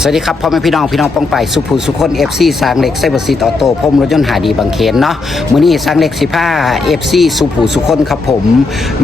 สวัสดีครับพ่อแม่พี่น้องพี่น้องป้องไปสุภูสุคนเอฟซีสร้างเหล็กไซเบอร์ซีต่อโตพมรถยนต์หาดีบางเขนเนาะมื้อนี้สร้างเหล็กสิผ้าเอฟซีสุภูสุคนครับผม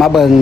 มาเบิง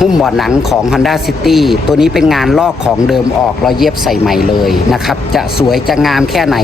หุ้มบอดหนังของ Honda City ตัวนี้เป็นงานลอกของเดิมออกเราเย็บใส่ใหม่เลยนะครับ จะสวยจะงามแค่ไหน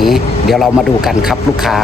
เดี๋ยวเรามาดูกันครับลูกค้า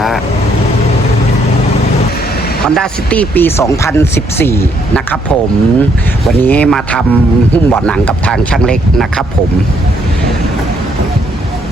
Honda City ปี 2014 นะครับผม วันนี้มาทำหุ้มบอดหนังกับทางช่างเล็กนะครับผม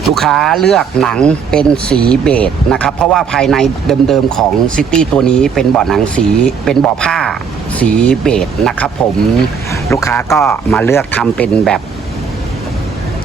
ลูกค้าเลือกหนังเป็นสีเบจนะครับ เพราะว่าภายในเดิมๆของซิตี้ตัวนี้เป็นเบาะหนังสี เป็นเบาะผ้าสีเบจนะครับ ผมลูกค้าก็มาเลือกทำเป็นแบบ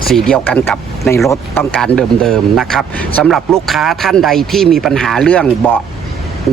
สีเดียวกันกับในรถต้องการเดิมๆนะครับสำหรับลูกค้าท่านใดที่มีปัญหาเรื่องเบาะ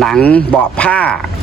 หนังเบาะผ้า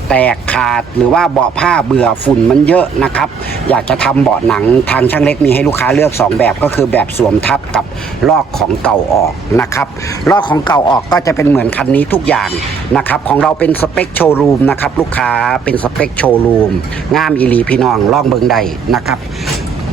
แตกขาดหรือว่าเบาะผ้าเบื่อฝุ่นมันเยอะนะครับ อยากจะทำเบาะหนังทางช่างเล็กมีให้ลูกค้าเลือก 2 แบบก็คือแบบสวมทับกับลอกของเก่าออกนะครับลอกของเก่าออกก็จะเป็นเหมือนคันนี้ทุกอย่างนะครับของเราเป็นสเปคโชว์รูมนะครับลูกค้าเป็นสเปคโชว์รูมงามอีลีพี่น้องลองเบิงใดนะครับ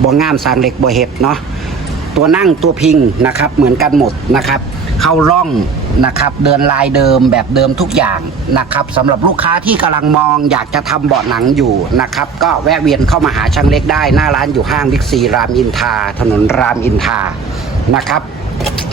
บ่งามสร้างเล็กบ่เห็ดเนาะตัวนั่งตัวพิงนะครับเหมือนกันหมดนะครับ เข้าร่องนะครับ เดินลายเดิมแบบเดิมทุกอย่างนะครับสำหรับลูกค้าที่กำลังมองอยากจะทำเบาะหนังอยู่นะครับ ก็แวะเวียนเข้ามาหาช่างเล็กได้ หน้าร้านอยู่ห้างบิ๊กซีรามอินทราถนนรามอินทรานะครับ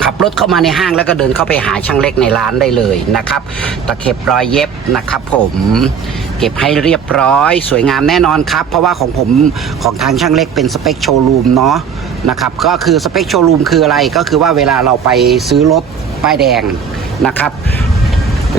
ขับรถเข้ามาในห้างแล้วก็เดินเข้าไปหาช่างเล็กในร้านได้เลยนะครับ ตะเข็บรอยเย็บนะครับผม เก็บให้เรียบร้อย สวยงามแน่นอนครับ เพราะว่าของผมของทางช่างเล็กเป็นสเปคโชว์รูมเนาะนะครับก็คือสเปคโชว์รูมคืออะไรก็คือว่าเวลาเราไปซื้อรถป้ายแดงนะครับ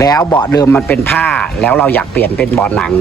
แล้วเบาะเดิมมันเป็นผ้า แล้วเราอยากเปลี่ยนเป็นเบาะหนัง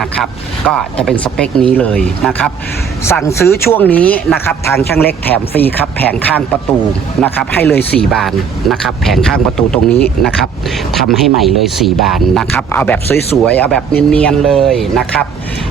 นะครับ ก็จะเป็นสเปคนี้เลยนะครับ สั่งซื้อช่วงนี้นะครับทางช่างเล็กแถมฟรีครับแผงข้างประตูนะครับให้เลย 4 บานนะครับแผงข้างประตูตรงนี้นะครับทำให้ใหม่เลย 4 บานนะครับเอาแบบสวยๆเอาแบบเนียนๆเลยนะครับ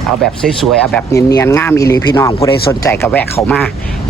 เอาแบบสวยๆเอาแบบเนียนๆง่ามอีหลีพี่น้องผู้ใดสนใจก็แวะเข้ามา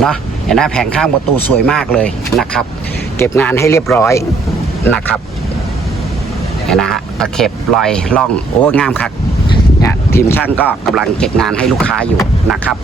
เนาะเห็นไหมแผงข้างประตูสวยมากเลยนะครับ เก็บงานให้เรียบร้อยนะครับ เห็นนะฮะตะเข็บรอยล่องโอ้งามคักเนี่ยทีมช่างก็กำลังเก็บงานให้ลูกค้าอยู่นะครับ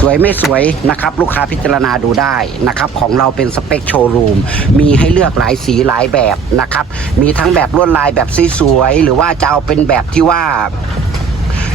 สวยไม่สวยนะครับ ลูกค้าพิจารณาดูได้นะครับ ของเราเป็นสเปคโชว์รูมมีให้เลือกหลายสีหลายแบบนะครับ มีทั้งแบบลวดลายแบบสวยๆหรือว่าจะเอาเป็นแบบที่ว่า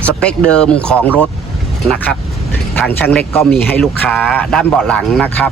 สเปคเดิมของรถนะครับ ทางช่างเล็กก็มีให้ลูกค้าด้านเบาะหลังนะครับ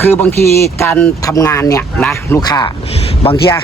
คือบางทีการทำงานเนี่ยนะลูกค้าบางทีอะ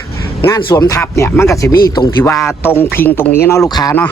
งานสวมทับเนี่ยมันก็จะมีตรงที่ว่าตรงพิงตรงนี้เนาะลูกค้าเนาะ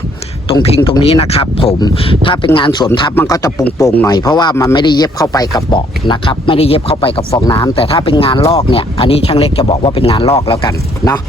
ตรงพิงตรงนี้นะครับ ผมถ้าเป็นงานสวมทับมันก็จะโปร่งๆหน่อยเพราะว่ามันไม่ได้เย็บเข้าไปกับเบาะนะครับ ไม่ได้เย็บเข้าไปกับฟองน้ำแต่ถ้าเป็นงานลอกเนี่ย อันนี้ช่างเล็กจะบอกว่าเป็นงานลอกแล้วกันเนาะ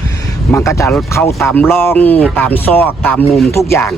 มันก็จะเข้าตามร่องตามซอกตามมุมทุกอย่าง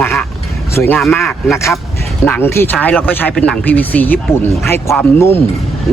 นะฮะสวยงามมากนะครับ หนังที่ใช้เราก็ใช้เป็นหนัง PVC ญี่ปุ่นให้ความนุ่ม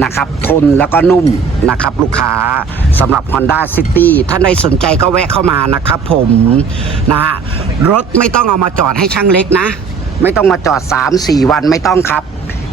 นะครับ ทนแล้วก็นุ่มนะครับ ลูกค้าสำหรับ Honda City ท่านใดสนใจก็แวะเข้ามานะครับผมนะฮะรถไม่ต้องเอามาจอดให้ช่างเล็กนะ ไม่ต้องมาจอด 3-4 วันไม่ต้องครับ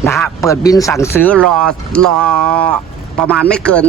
นะฮะเปิดบินสั่งซื้อรอรอประมาณไม่เกิน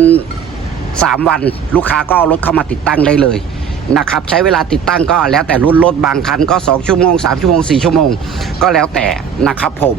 3 วัน ลูกค้าก็เอารถเข้ามาติดตั้งได้เลย นะครับใช้เวลาติดตั้งก็แล้วแต่รุ่นรถบางคันก็ 2 ชั่วโมง 3 ชั่วโมง 4 ชั่วโมง ก็แล้วแต่นะครับผม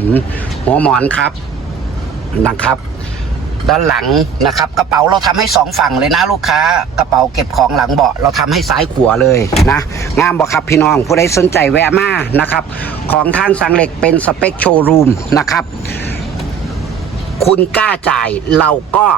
หัวหมอนครับนะครับ ด้านหลังนะครับ กระเป๋าเราทำให้สองฝั่งเลยนะลูกค้ากระเป๋าเก็บของหลังเบาะเราทำให้ซ้ายขวาเลยนะงามบ่ครับพี่น้องผู้ใดสนใจแวะมานะครับ ของทางสังเหล็กเป็นสเปคโชว์รูมนะครับคุณกล้าจ่ายเราก็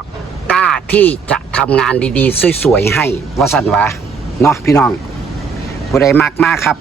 กล้าที่จะทำงานดีๆ สวยๆ ให้วสันวะ เนาะพี่น้อง ผู้ใดมากมากครับ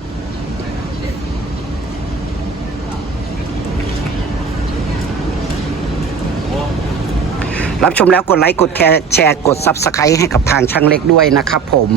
รับชมแล้วกดไลค์กดแชร์กด Subscribe ให้กับทางช่างเล็กด้วยนะครับผม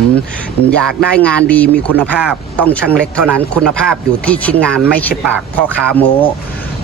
อยากได้งานดีมีคุณภาพต้องช่างเล็กเท่านั้นคุณภาพอยู่ที่ชิ้นงานไม่ใช่ปากพ่อค้าโม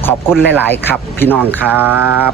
ขอบคุณหลาย ๆ ครับพี่น้องครับ